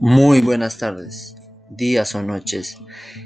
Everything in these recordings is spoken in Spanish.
Muy buenas tardes, días o noches.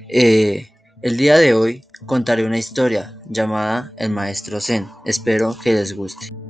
Eh, el día de hoy contaré una historia llamada El Maestro Zen. Espero que les guste.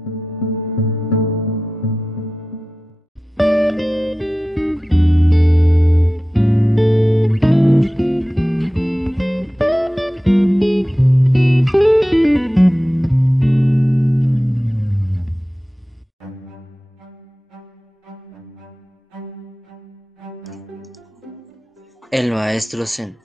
El maestro Zen.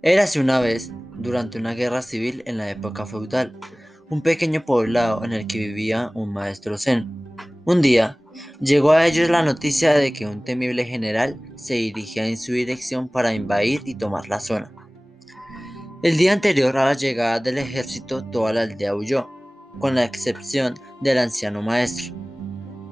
Érase una vez, durante una guerra civil en la época feudal, un pequeño poblado en el que vivía un maestro Zen. Un día, llegó a ellos la noticia de que un temible general se dirigía en su dirección para invadir y tomar la zona. El día anterior a la llegada del ejército, toda la aldea huyó, con la excepción del anciano maestro.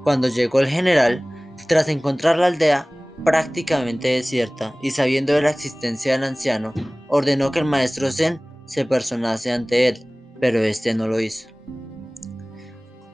Cuando llegó el general, tras encontrar la aldea, prácticamente desierta y sabiendo de la existencia del anciano, ordenó que el maestro Zen se personase ante él, pero este no lo hizo.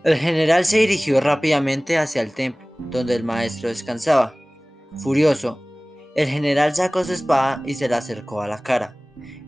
El general se dirigió rápidamente hacia el templo, donde el maestro descansaba. Furioso, el general sacó su espada y se la acercó a la cara,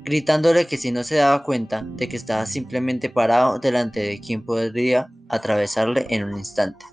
gritándole que si no se daba cuenta de que estaba simplemente parado delante de quien podría atravesarle en un instante.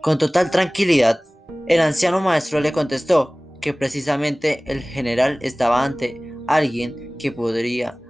Con total tranquilidad, el anciano maestro le contestó que precisamente el general estaba ante alguien que podría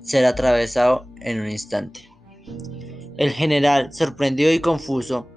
ser atravesado en un instante. El general, sorprendido y confuso,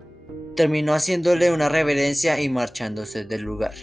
terminó haciéndole una reverencia y marchándose del lugar.